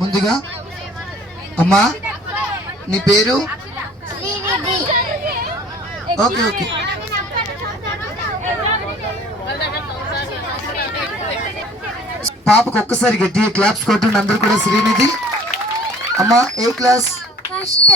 ముందుగా. అమ్మా నీ పేరు? Okay okay. పాపకు ఒక్కసారి గట్టి క్లాప్స్ కొట్టండి అందరూ కూడా శ్రీనిధి. అమ్మా ఏ క్లాస్ ఫస్ట్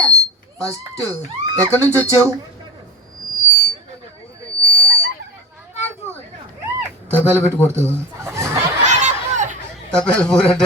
ఫస్ట్ ఎక్కడి నుంచి వచ్చావు? తపేలు పెట్టి కొడతావా? తపేలు పూరట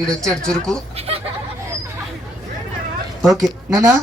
ఈడొచ్చాడు చురుకు. ఓకే నానా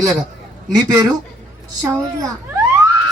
ఇల్లరా నీ పేరు? శౌర్య.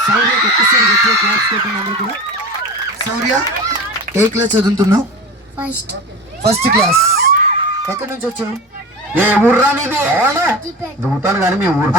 సౌర్యకి ఒక్కసారి గట్టిగా కూడా. సౌర్య ఏ క్లాస్ చదువుతున్నావు? ఫస్ట్ ఫస్ట్ క్లాస్ ఎక్కడి నుంచి వచ్చావు? ఏ ఊర్రా నీది? దుగుతాను కానీ మీ ఊరు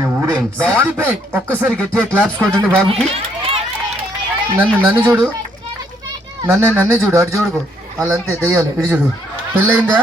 మీ ఊరేంటి సిద్దిపేట్. ఒక్కసారి గట్టిగా క్లాప్స్ కొట్టండి బాబుకి. నన్ను నన్ను చూడు. నన్నే నన్నే చూడు. అటు చూడుకో. వాళ్ళంతే దెయ్యాలి. ఇటు చూడు. పెళ్ళయిందా?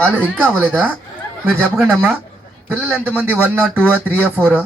వాళ్ళు ఇంకా అవ్వలేదా? మీరు చెప్పకండి అమ్మా. పిల్లలు ఎంతమంది? వన్ ఆ టూ ఆ త్రీ ఆ ఫోర్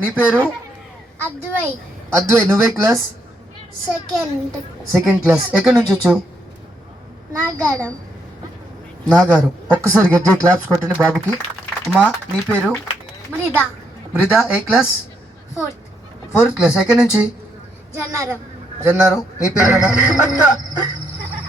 నీ పేరు? అద్వై. అద్వై నువ్వే క్లాస్? సెకండ్ సెకండ్ క్లాస్ ఎక్కడి నుంచి వచ్చావు? నాగాడం నాగారు ఒక్కసారి గట్టిగా క్లాప్స్ కొట్టండి బాబుకి. అమ్మా నీ పేరు? మృదా. మృదా ఏ క్లాస్? ఫోర్త్. Fourth class. ఎక్కడి నుంచి? జన్నారం. జన్నారు. నీ పేరు అన్న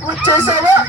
వచ్చేసావా?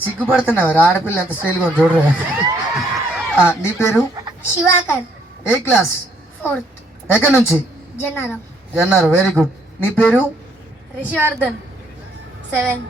సిగ్గుపడుతున్నావు ఆడపిల్ల ఎంత స్టైల్గా చూడరా. ఆ, నీ పేరు? శివాకర్. ఏ క్లాస్? ఫోర్త్. ఎక్కడి నుంచి? జన్నారం. జన్నారు. Very good. నీ పేరు? రిషివర్ధన్. Seventh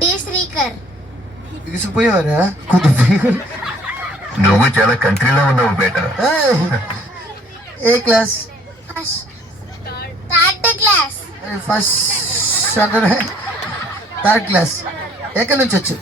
D. శ్రీకర్. తీసుకుపోయేవారా? కొద్దిగా నువ్వు చాలా కంట్రీలో ఉన్నావు బేట! ఏ క్లాస్? Third class. ఫస్ట్ అంటే థర్డ్ క్లాస్. ఎక్కడి నుంచి వచ్చు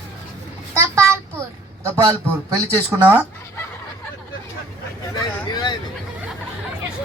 తపాల్పూర్. తపాల్పూర్. పెళ్ళి చేసుకున్నావా?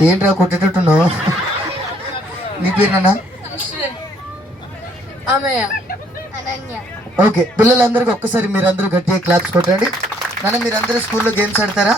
ఏంట్రా కొట్టేటట్టున్నావు? నీ పేరు అనన్య ఓకే పిల్లలందరికీ ఒక్కసారి మీరందరూ గట్టిగా క్లాప్స్ కొట్టండి. నాన్న మీరందరూ స్కూల్లో గేమ్స్ ఆడతారా?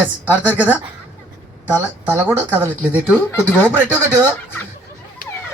ఎస్ ఆడతారు కదా? తల తల కూడా కదలట్లేదు ఇటు. కొద్దిగా ఓపెన్ ఎటు ఒకటి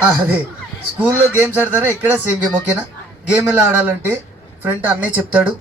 అదే. స్కూల్లో గేమ్స్ ఆడతారా? ఇక్కడ సేమ్ గేమ్ ఓకేనా? గేమ్ ఎలా ఆడాలంటే ఫ్రంట్ అన్నయ్య చెప్తాడు.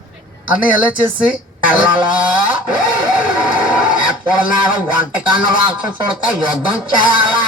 అన్నయ్య ఎలా చేస్తే? ఎప్పుడు నాకు యుద్ధం చేయాలా?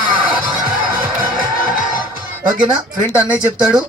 ఓకేనా? ఫ్రంట్ అన్నయ్య చెప్తాడు.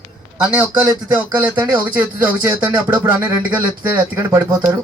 అన్నయ్య ఒక్కలు ఎత్తితే ఒక్కలు ఎత్తండి ఒక చేతితే ఒక చేతండి అప్పుడప్పుడు అన్నయ్య రెండు కాళ్ళు ఎత్తితే ఎత్తుకొని పడిపోతారు.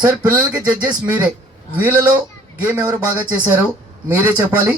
సార్ పిల్లలకి జడ్జెస్ మీరే. వీళ్ళలో గేమ్ ఎవరు బాగా చేశారు? మీరే చెప్పాలి.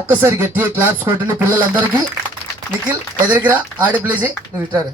ఒక్కసారి గట్టిగా క్లాప్స్ కొట్టండి పిల్లలందరికీ. నిఖిల్ ఎదురుకిరా ఆడి ప్లీజ్ నువ్వు ఇట్రాడు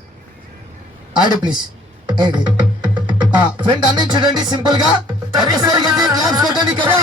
ఆడి ప్లీజ్ ఫ్రెండ్ అన్నీ చూడండి సింపుల్గా. ఒక్కసారి గట్టిగా క్లాప్స్ కొట్టండి కదా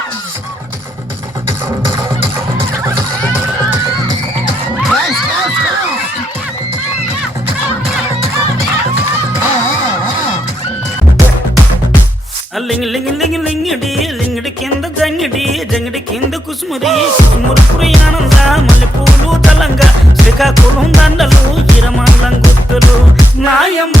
లింగ్ లింగ్ లింగ్ లింగిడి లింగిడి కింద జంగిడి జంగిడి కింద కుసుముది. కుసుమురు పురియానంద మల్లెపూలు తలంగ శ్రీకాకుళం దండలు ఇరమండం గుర్తులు నాయమ్మ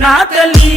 నా తల్లి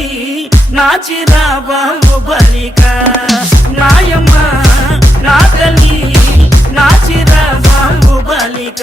నా చిరాబాబు బలిక నాయమ్మ నా తల్లి నా చిరాబాబు బలిక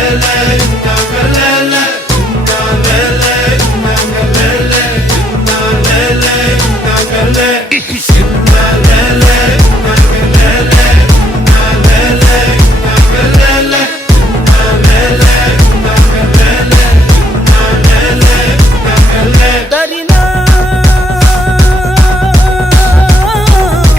దరినా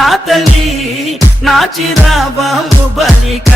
నా తల్లి నా చిరాబాబు బలిక.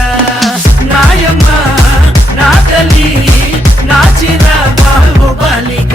నాయమ్మ నా తల్లి నా చిరాబాబు బలిక.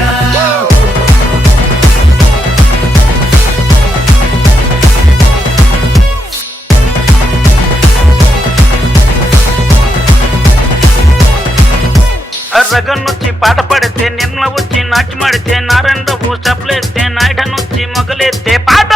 రగన్నొచ్చి పాట పడితే నిన్న వచ్చి నాట్యమాడితే నారాయణ స్టెప్లేస్తే నాయుడనొచ్చి మొగలేస్తే పాట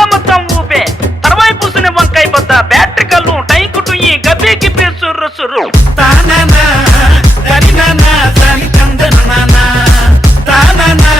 సుర్రు సుర్రు తాననా తని కందనానా. తాననా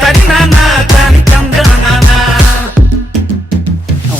తరినానా తని కందనానా.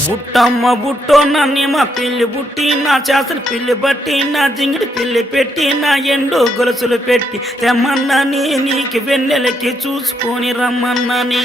బుట్టమ్మ బుట్టో నిమ్మ మా పిల్లి బుట్టి నా చేసలు పిల్లి బట్టి నా జింగిడి పిల్లి పెట్టి నా ఎండు గొలుసులు పెట్టి తెమ్మన్నని నీకు వెన్నెలకి చూసుకొని రమ్మన్నాని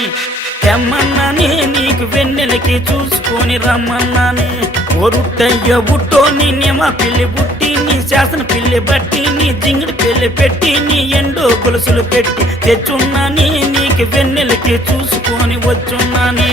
తెమ్మన్నని నీకు వెన్నెలకి చూసుకొని రమ్మన్నాని ఒరుట్టయ్య బుట్టో నిన్నే మా పిల్లి బుట్టి నీ శాసన పిల్లి బట్టి నీ జింగిడి పిల్లి పెట్టి నీ ఎండో గొలుసులు పెట్టి తెచ్చున్నాని నీకు వెన్నెలకి చూసుకొని వచ్చున్నాని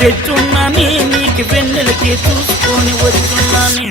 తెచ్చున్నాని నీకు వెన్నెలకి చూసుకొని వచ్చున్నాని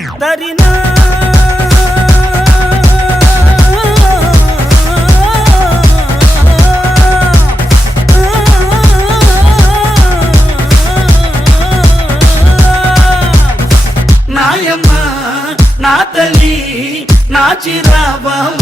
నా